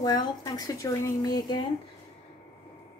well. Thanks for joining me again.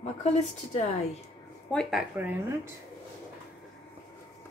My colours today, white background,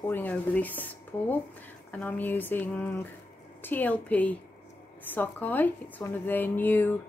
pouring over this pour, and I'm using TLP Sockeye. It's one of their new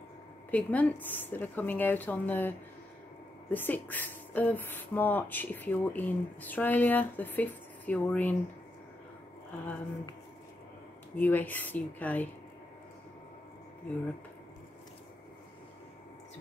pigments that are coming out on the, the 6th of March if you're in Australia, the 5th if you're in um, US, UK, Europe.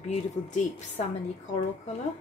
Beautiful deep salmony coral colour.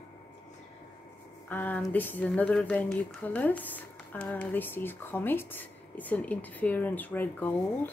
And this is another of their new colours. Uh, this is Comet. It's an interference red gold.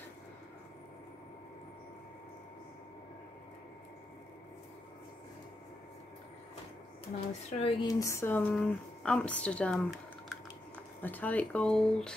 And I was throwing in some Amsterdam metallic gold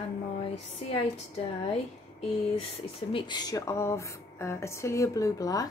and my CA today is it's a mixture of uh, Atelier Blue Black,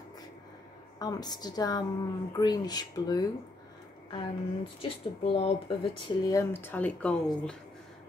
Amsterdam Greenish Blue and just a blob of Atelier Metallic Gold.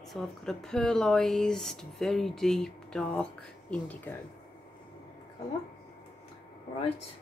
So I've got a pearlized, very deep, dark indigo colour. Right.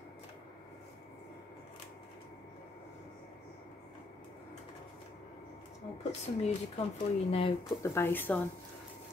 I'll put some music on for you now, put the bass on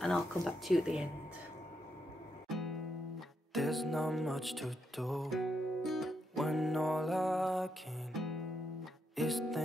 and I'll come back to you at the end. There's not much to do when all I can is thinking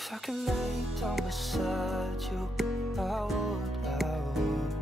If I could lay down beside you, I would, I would.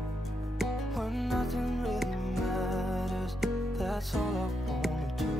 When nothing really matters, that's all I wanna do.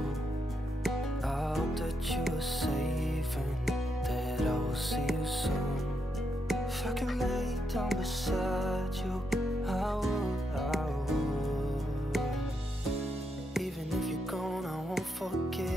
I hope that you are safe and that I will see you soon. If I could lay down beside you, I would, I would. Even if you're gone, I won't forget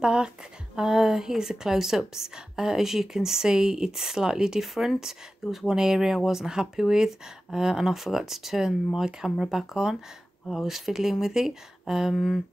Back. Uh, here's the close-ups. Uh, as you can see, it's slightly different. There was one area I wasn't happy with, uh, and I forgot to turn my camera back on while I was fiddling with it. Um,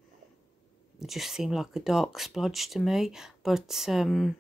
it just seemed like a dark splodge to me, but um,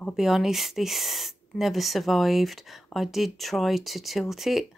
I'll be honest, this never survived. I did try to tilt it,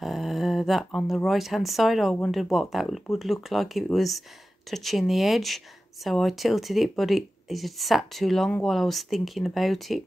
uh, that on the right hand side. I wondered what that would look like if it was touching the edge. So I tilted it, but it, it sat too long while I was thinking about it.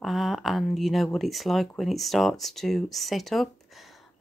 Uh, and you know what it's like when it starts to set up.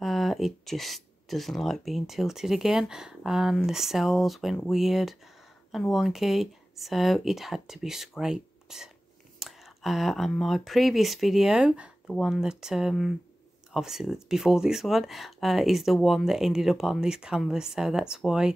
Uh, it just doesn't like being tilted again. And the cells went weird and wonky. So it had to be scraped uh, and my previous video, the one that um, obviously that's before this one, uh, is the one that ended up on this canvas. So that's why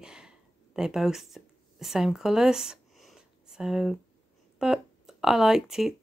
they're both the same colours. So, but I liked it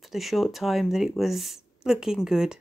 for the short time that it was looking good.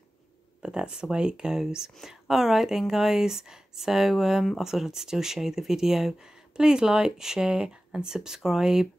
But that's the way it goes. Alright then guys, so um, I thought I'd still show the video. Please like, share and subscribe.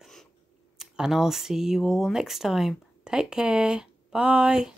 And I'll see you all next time. Take care. Bye.